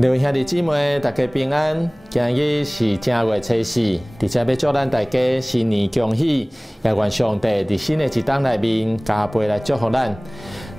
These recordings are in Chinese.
各位兄弟姊妹，大家平安。今日是正月初四，而且要祝咱大家新年恭喜，也愿上帝在新的一档内面加倍来祝福咱。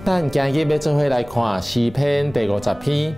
咱今日要做伙来看诗篇第五十篇。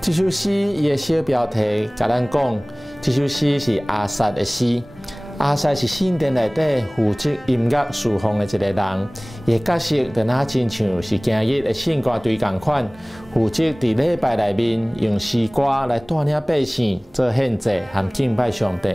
这首诗伊的小标题甲咱讲，这首诗是阿萨的诗。阿塞是圣殿内底负责音乐侍奉的一个人，伊角色就那亲像是今日的圣歌队共款，负责伫礼拜内面用诗歌来带领百姓做献祭和敬拜上帝。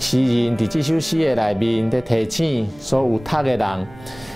诗人伫这首诗的内面在提醒所有读的人，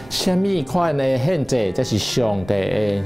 什么款的献祭才是上帝的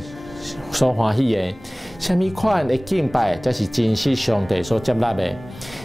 所欢喜的？什么款的敬拜才是真实上帝所接纳的？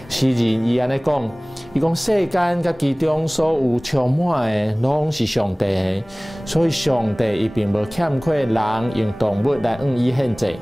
诗人伊安尼讲。伊讲世间甲其中所有充满的，拢是上帝的，所以上帝伊并无欠缺人用动物来用伊献祭。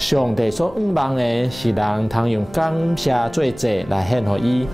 上帝所仰望的是人通用感谢做祭来献予伊，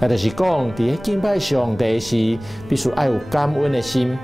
也就是讲，伫咧敬拜上帝时，必须爱有感恩的心。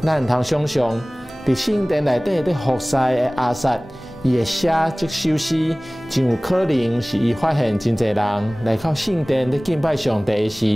咱通想象，伫圣殿内底伫服侍的阿萨。伊会写即首诗，真有可能是伊发现真侪人来到圣殿咧敬拜上帝时，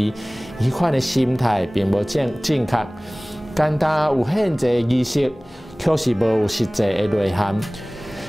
伊款的心态并无正正确。简单有献祭仪式，却是无有实际的内涵。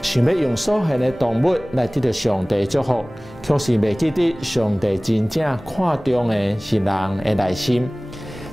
想要用所献的动物来得到上帝祝福，却是未记得上帝真正看重的是人的内心。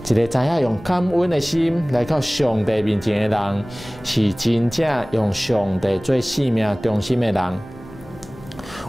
一个知影用感恩的心来到上帝面前的人，是真正用上帝做生命中心的人。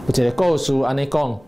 有一个故事安尼讲：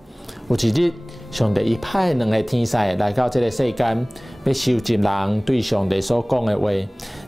有一日，上帝伊派两个天使来到这个世间，要收集人对上帝所讲的话，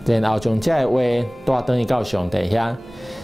然后将这个话带转去到上帝遐。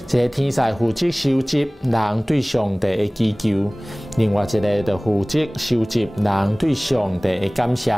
一个天使负责收集人对上帝的祈求，另外一个就负责收集人对上帝的感谢。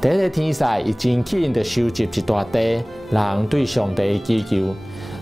第一个天使伊真紧的收集一大堆人对上帝的祈求，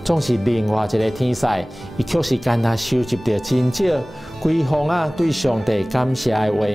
总是另外一个天使伊却是干那收集着真少几封啊对上帝感谢的话。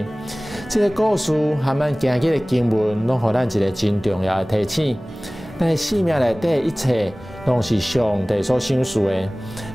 这个故事含咱今日的经文，拢互咱一个真重要的提醒：咱生命内底一切拢是上帝所赏赐的，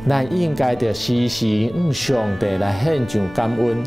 咱应该着时时向上帝来献上感恩。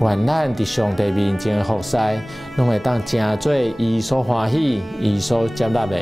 愿咱伫上帝面前服侍，拢会当真做伊所欢喜、伊所接纳的。